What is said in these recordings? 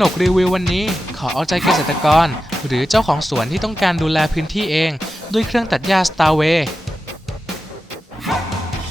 นกรีวิววันนี้ขอเอาใจเกษตรกร หรือเจ้าของสวนที่ต้องการดูแลพื้นที่เอง ด้วยเครื่องตัดหญ้า Starway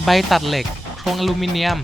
ใบตัดเหล็ก โครงอลูมิเนียม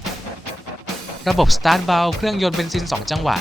ระบบสตาร์ทเบาเครื่องยนต์เบนซิน 2 จังหวะ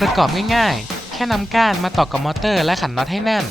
ประกอบง่ายๆ แค่นำก้านมาต่อกับมอเตอร์และขันน็อตให้แน่น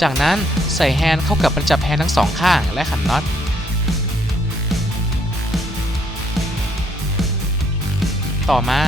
จากนั้นใส่แฮนด์เข้ากับประจับแฮนด์ทั้งสองข้างและขันน็อต ต่อมา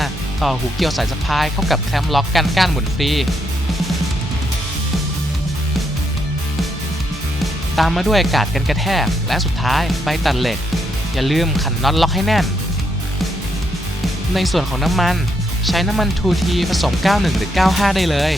ต่อหูเกี่ยวสายสะพายเข้ากับแคมล็อกกันก้านหมุนฟรี ตามมาด้วยกาดกันกระแทก และสุดท้ายใบตัดเหล็ก อย่าลืมขันน็อตล็อกให้แน่น ในส่วนของน้ำมันใช้น้ำมัน 2T ผสม 91 หรือ 95 ได้เลย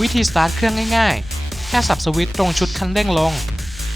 วิธีสตาร์ทเครื่องง่ายๆ แค่สับสวิตช์ตรงชุดคันเร่งลง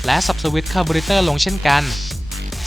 และสับสวิตช์คาร์บูเรเตอร์ลงเช่นกัน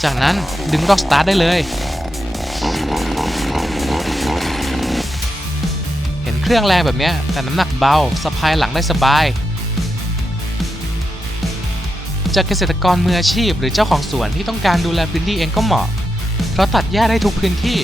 จากนั้นดึงล็อกสตาร์ทได้เลย เครื่องแรงแบบนี้แต่น้ำหนักเบาสะพายหลังได้สบาย จากเกษตรกรมืออาชีพ หรือเจ้าของสวนที่ต้องการดูแลพื้นที่เองก็เหมาะ เพราะตัดหญ้าได้ทุกพื้นที่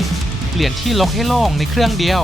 เปลี่ยนที่รกให้โล่งในเครื่องเดียว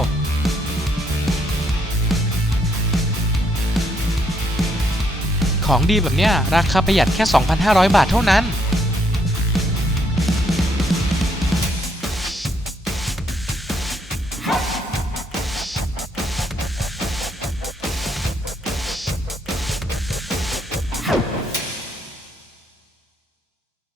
ของดีแบบนี้ราคาประหยัดแค่ 2,500 บาทเท่านั้น